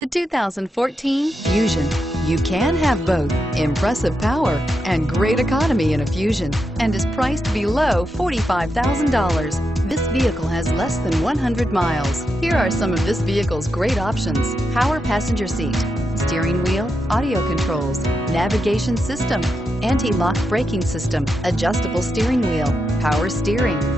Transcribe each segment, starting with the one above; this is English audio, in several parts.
The 2014 Fusion. You can have both impressive power and great economy in a Fusion and is priced below $45,000. This vehicle has less than 100 miles. Here are some of this vehicle's great options. Power passenger seat, steering wheel, audio controls, navigation system, anti-lock braking system, adjustable steering wheel, power steering,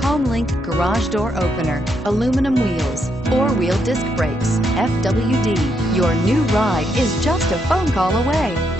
HomeLink garage door opener, aluminum wheels, disc brakes, FWD. Your new ride is just a phone call away.